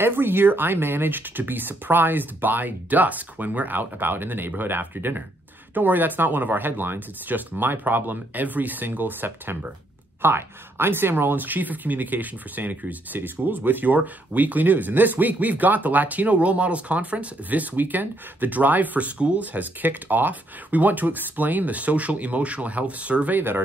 Every year I managed to be surprised by dusk when we're out about in the neighborhood after dinner. Don't worry, that's not one of our headlines. It's just my problem every single September. Hi, I'm Sam Rolens, Chief of Communication for Santa Cruz City Schools with your weekly news. And this week we've got the Latino Role Models Conference this weekend. The Drive for Schools has kicked off. We want to explain the social emotional health survey that our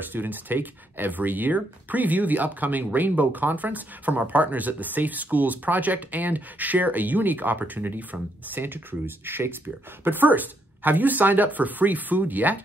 students take every year, preview the upcoming Rainbow Conference from our partners at the Safe Schools Project, and share a unique opportunity from Santa Cruz Shakespeare. But first, have you signed up for free food yet?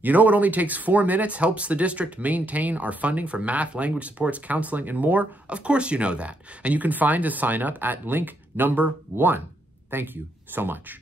You know it only takes four minutes, helps the district maintain our funding for math, language supports, counseling, and more? Of course you know that. And you can find a sign up at link number one. Thank you so much.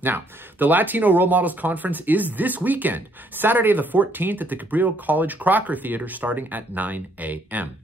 Now, the Latino Role Models Conference is this weekend, Saturday the 14th at the Cabrillo College Crocker Theater starting at 9 a.m.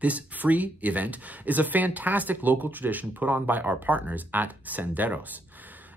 This free event is a fantastic local tradition put on by our partners at Senderos.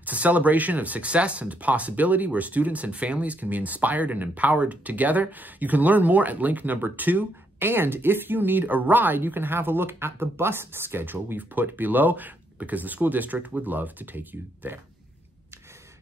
It's a celebration of success and possibility where students and families can be inspired and empowered together. You can learn more at link number two. And if you need a ride, you can have a look at the bus schedule we've put below because the school district would love to take you there.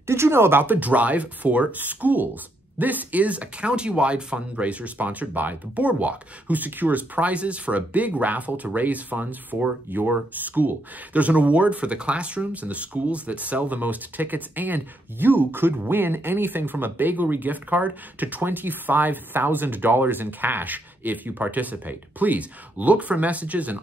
Did you know about the Drive for Schools? This is a county-wide fundraiser sponsored by the Boardwalk, who secures prizes for a big raffle to raise funds for your school. There's an award for the classrooms and the schools that sell the most tickets, and you could win anything from a bagelry gift card to $25,000 in cash if you participate. Please look for messages and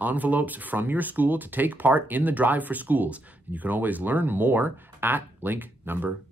envelopes from your school to take part in the Drive for Schools. And you can always learn more at link number.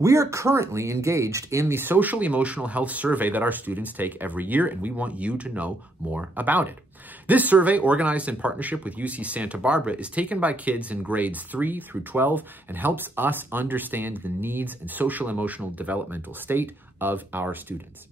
We are currently engaged in the social emotional health survey that our students take every year, and we want you to know more about it. This survey, organized in partnership with UC Santa Barbara, is taken by kids in grades 3 through 12 and helps us understand the needs and social emotional developmental state of our students.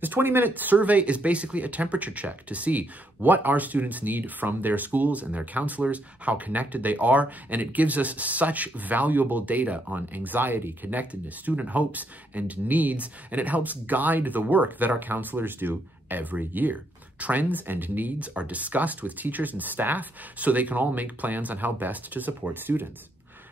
This 20-minute survey is basically a temperature check to see what our students need from their schools and their counselors, how connected they are, and it gives us such valuable data on anxiety, connectedness, student hopes, and needs, and it helps guide the work that our counselors do every year. Trends and needs are discussed with teachers and staff so they can all make plans on how best to support students.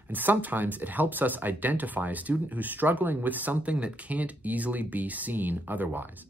And sometimes it helps us identify a student who's struggling with something that can't easily be seen otherwise.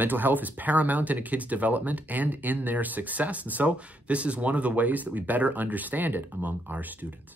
Mental health is paramount in a kid's development and in their success, and so this is one of the ways that we better understand it among our students.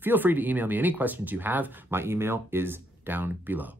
Feel free to email me any questions you have. My email is down below.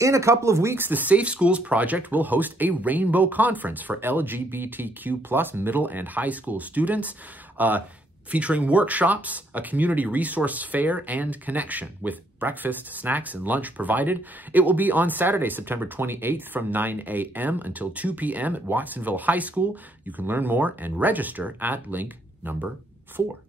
In a couple of weeks, the Safe Schools Project will host a rainbow conference for LGBTQ plus middle and high school students. Uh, featuring workshops, a community resource fair, and connection with breakfast, snacks, and lunch provided. It will be on Saturday, September 28th from 9 a.m. until 2 p.m. at Watsonville High School. You can learn more and register at link number four.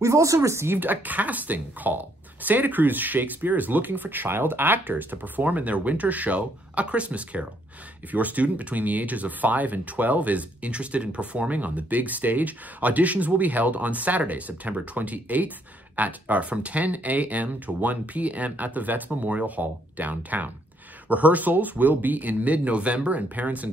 We've also received a casting call. Santa Cruz Shakespeare is looking for child actors to perform in their winter show, A Christmas Carol. If your student between the ages of 5 and 12 is interested in performing on the big stage, auditions will be held on Saturday, September 28th at, uh, from 10 a.m. to 1 p.m. at the Vets Memorial Hall downtown. Rehearsals will be in mid-November and parents and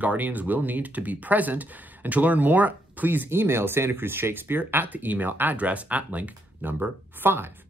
guardians will need to be present. And to learn more, please email Santa Cruz Shakespeare at the email address at link number 5.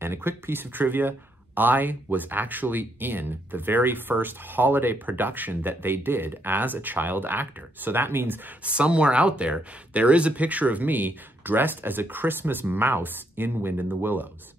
And a quick piece of trivia, I was actually in the very first holiday production that they did as a child actor. So that means somewhere out there, there is a picture of me dressed as a Christmas mouse in Wind in the Willows.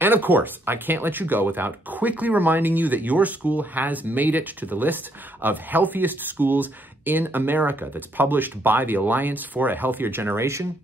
And of course, I can't let you go without quickly reminding you that your school has made it to the list of healthiest schools in America that's published by the Alliance for a Healthier Generation.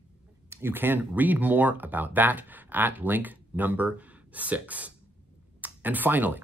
You can read more about that at link number six. And finally,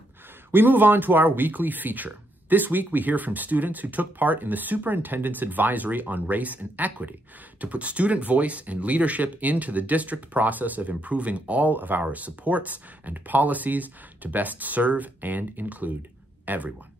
we move on to our weekly feature. This week, we hear from students who took part in the Superintendent's Advisory on Race and Equity to put student voice and leadership into the district process of improving all of our supports and policies to best serve and include everyone.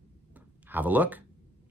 Have a look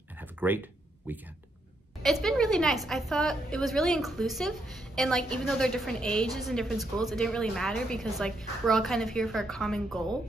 and have a great weekend. It's been really nice. I thought it was really inclusive and like even though they're different ages and different schools, it didn't really matter because like we're all kind of here for a common goal.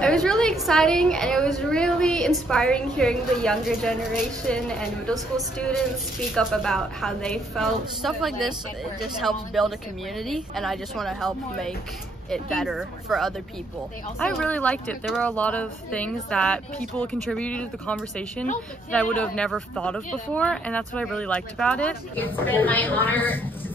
It was really exciting and it was really inspiring hearing the younger generation and middle school students speak up about how they felt. Stuff like this just helps build a community and I just want to help make it better for other people. I really liked it. There were a lot of things that people contributed to the conversation that I would have never thought of before, and that's what I really liked about it. It's been my honor to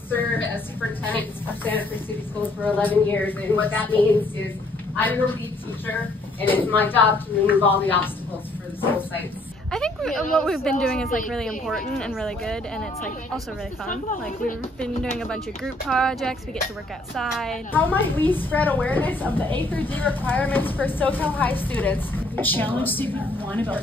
serve as superintendent of Santa Cruz City Schools for 11 years, and what that means is I'm the lead teacher, and it's my job to remove all the obstacles for the school sites. I think we, what we've been doing is like really important and really good and it's like also really fun. Like we've been doing a bunch of group projects, we get to work outside. How might we spread awareness of the A through G requirements for Soquel High students? Challenge statement one about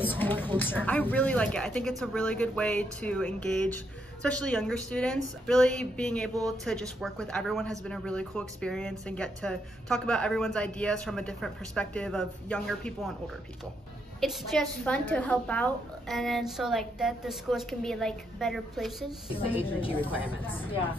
school culture. I really like it. I think it's a really good way to engage especially younger students. Really being able to just work with everyone has been a really cool experience and get to talk about everyone's ideas from a different perspective of younger people and older people it's just fun to help out and then so like that the schools can be like better places. The A through G requirements. Yeah.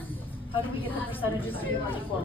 How do we get the percentages to be more equal?